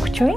Ողջույն։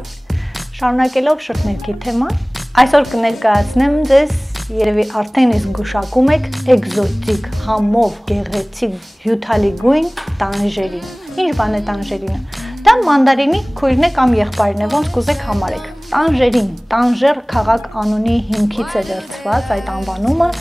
Շարունակելով շրթներքի թեման, այսօր կներկայացնեմ ձեզ երևի արդեն իսկ գուշակում եք էկզոտիկ, համով, գեղեցիկ, հյութալի գույն տանժերին։ Ինչ բան է տանժերինը։ Դա մանդարինի քույրն է կամ եղբայրն է, ոնց կուզեք համարեք։ Տանժերին, տանժեր քաղաք անունի հիմքից է վերցված այդ անվանումը,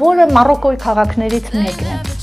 որը Մարոկոյի քաղաքներից մեկն է։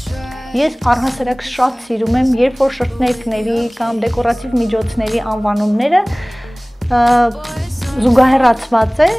Ես առհասարակ շատ սիրում եմ, երբ որ շրթներքների կամ դեկորատիվ միջոցների անվանումները զուգահեռացված է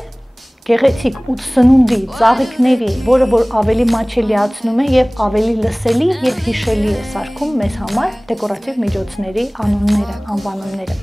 գեղեցիկ ու սնունդի, ծաղիկների, որը որ ավելի մաչելիացնում է եւ ավելի լսելի եւ հիշելի է սարքում մեզ համար դեկորատիվ միջոցների անունները, անվանումները։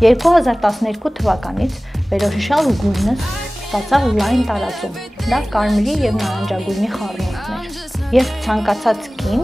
2012 թվականից վերոհիշալ գույնս ստացավ լայն տարածում։ Դա կարմիրի եւ նարնջագույնի խառնուրդներ։ Եվ ցանկացած կին,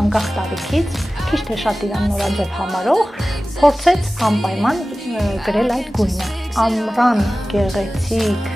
անկախ տարիքից, քիչ թե շատ իրան նորաձև համարող, փորձեց անպայման գրել այդ գույնը։ Ամռան գեղեցիկ,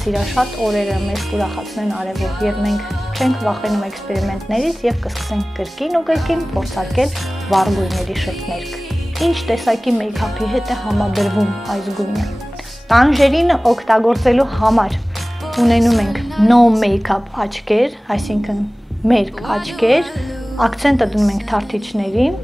սիրաշատ օրերը մեզ կուրախացնեն արևով եւ մենք չենք վախենում էքսպերիմենտներից եւ կսկսենք կրկին ու կրկին փորձարկել վառ գույների շրթներք։ Ինչ տեսակի մեյքափի հետ է համադրվում այս գույնը։ Տանժերինը օգտագործելու համար ունենում ենք no make-up աչքեր, այսինքն մերկ աչքեր, ակցենտը դնում ենք թարթիչներին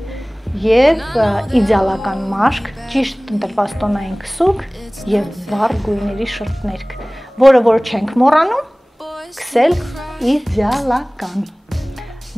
եւ իդեալական մաշկ, ճիշտ ընտրված տոնային քսուկ եւ վառ գույների շրթներք, որը որ չենք մոռանում, քսել իդեալական։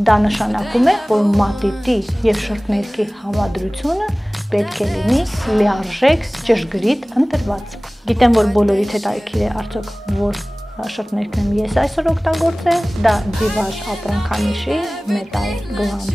Դա նշանակում է, որ մատիտի եւ շրթներքի համադրությունը պետք է լինի լիարժեք ճշգրիտ ընտրված։ Գիտեմ, որ բոլորիդ հետ այքիր է արդյոք որ շրթներքն եմ ես այսօր օգտագործել, դա Divage ապրանքանիշի Metal Glam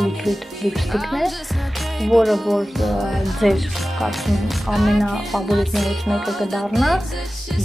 Liquid Lipstick-ն է, որը որ ձեր կարծում եմ ամենաֆավորիտներից մեկը կդառնա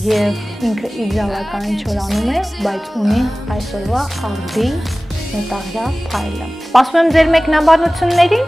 եւ ինքը իդեալական ինչ որ անում է, բայց ունի այսօրվա արդի մետաղյա փայլը։ Սպասում եմ ձեր մեկնաբանություններին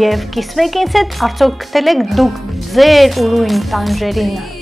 եւ կիսվեք ինձ հետ, արդյոք գտել եք դուք ձեր ուրույն տանժերինը